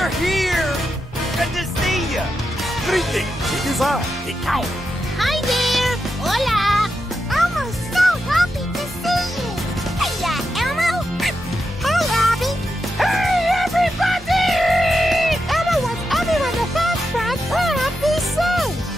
you're here! Good to see you! Greetings, it is I, the Count. Hi there! Hola! Elmo's so happy to see you! Hiya, Elmo! Hi, Abby! Hey, everybody! Elmo wants everyone to thank Frank for FBC!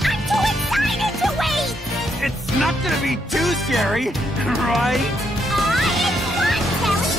I'm too excited to wait! It's not gonna be too scary, right? Aw, it's fun, Telly!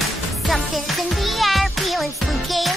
Something's in the air, feeling spooky and fun.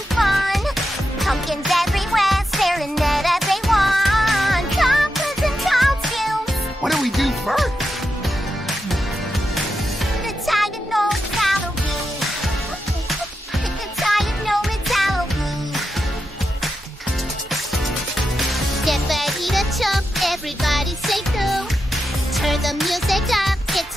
Pumpkins everywhere, staring at everyone.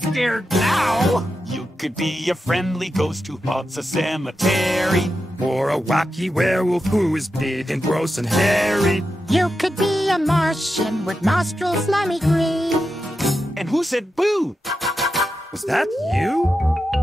Scared now! You could be a friendly ghost who haunts a cemetery. Or a wacky werewolf who is big and gross and hairy. You could be a Martian with nostrils slimy green. And who said boo? Was that you?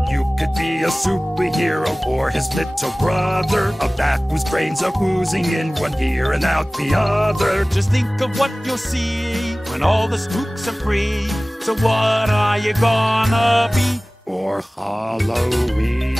You could be a superhero or his little brother. A bat whose brains are oozing in one ear and out the other. Just think of what you'll see when all the spooks are free. So what are you gonna be? Or Halloween.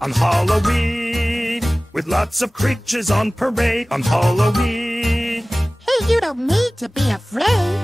On Halloween, with lots of creatures on parade. On Halloween, Hey, you don't need to be afraid.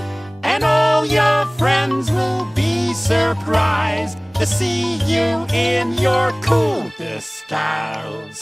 and all your friends will be surprised to see you in your cool disguise.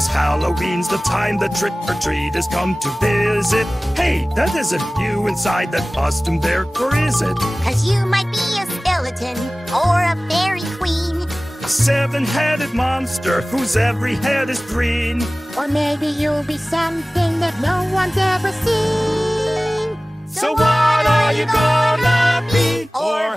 Cause Halloween's the time the trick or treaters come to visit. Hey, that isn't you inside that costume there, or is it? Cause you might be a skeleton or a fairy queen. A seven headed monster whose every head is green. Or maybe you'll be something that no one's ever seen. So, what are you gonna be? Or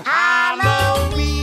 Halloween?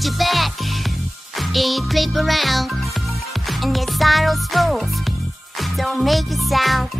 Watch your back and you creep around. And your sorrows fools don't make a sound.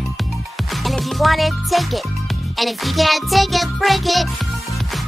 And if you want it, take it. And if you can't take it, break it.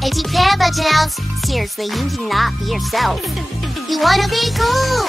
If you care about your house, seriously, you cannot be yourself. You wanna be cool?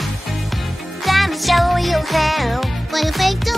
Time to show you how. Wanna fake the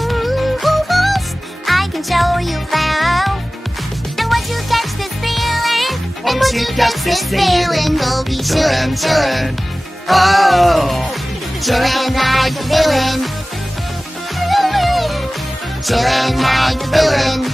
rules? I can show you how. And once you catch this feeling, we'll be chillin', chillin', Oh, chillin' like a villain. Chillin' like a villain.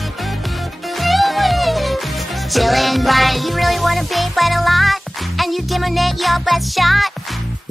Chillin' right. You really wanna be wet a lot, and you giving it your best shot.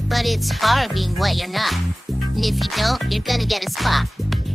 But it's hard being wet you're not. And if you don't, you're gonna get a spot.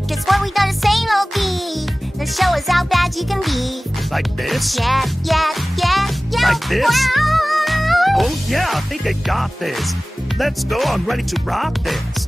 Guess what we gotta say, Loki? The show is how bad you can be. like this? Yeah, yeah, yeah, yeah. Like this? Wow. Oh, yeah, I think I got this. Let's go, I'm ready to rock this.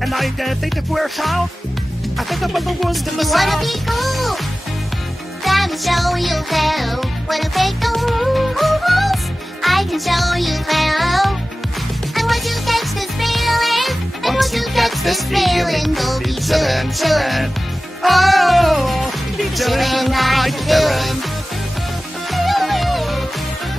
And I uh, think if we're out, I think I'm the worst in the wanna south. be cool? Time to show you how. Wanna fake the rules? I can show you how. And once you catch this feeling, and once you catch this feeling, we'll be chillin', chillin', Oh, chillin' like a villain.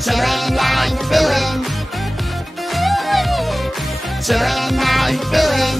Chillin' like a villain. Chillin' like a villain.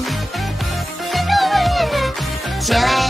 Chillin'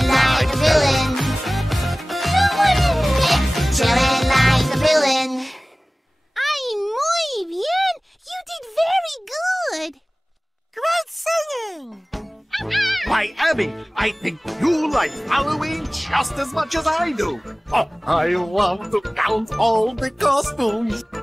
Why, Abby, I think you like Halloween just as much as I do. Oh, I love to count all the costumes.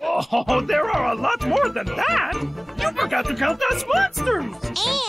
Oh, there are a lot more than that. You forgot to count us monsters.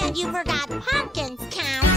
And you forgot pumpkins count.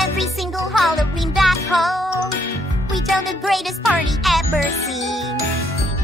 Every single Halloween back home, we throw the greatest party ever seen.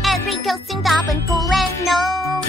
Every ghost and goblin full and no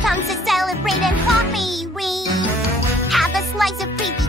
comes to celebrate and Halloween. Have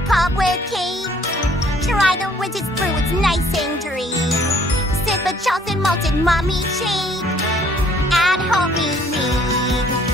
cobweb cake. Try the witch's brew, it's nice and green. Sip a chocolate malted mommy shake at Halloween. Oh,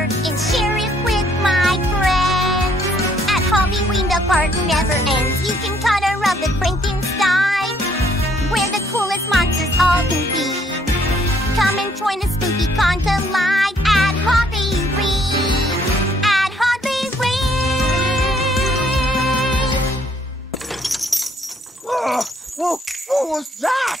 was that?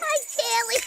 Hi, Telly.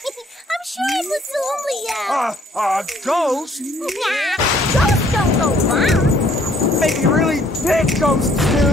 I'm sure it was only a. Uh, a ghost? Nah, ghosts don't go wrong. Maybe really big ghosts do.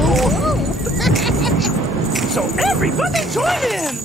So everybody join in.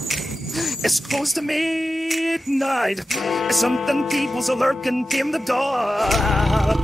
It's close to midnight. Something people's lurking in the dark.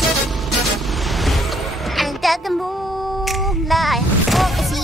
Under the moonlight, oh, I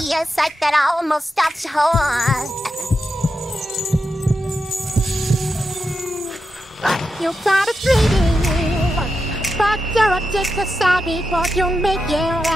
see a sight that almost stops your heart. You got a dream, but you're a dick to sorry before you make it.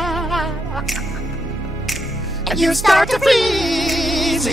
And you start to freeze.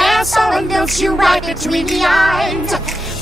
Air someone looks you right between the eyes.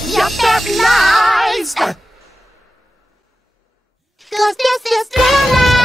You're paralyzed. Cause this is thriller.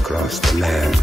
Across the land.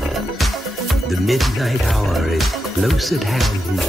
The midnight hour is close at hand.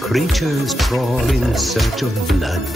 Creatures crawl in search of blood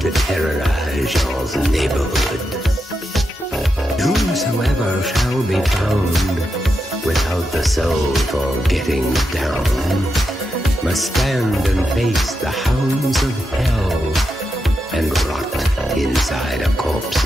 to terrorize your neighborhood. Whosoever shall be found without the soul for getting down must stand and face the hounds of hell and rot inside a corpse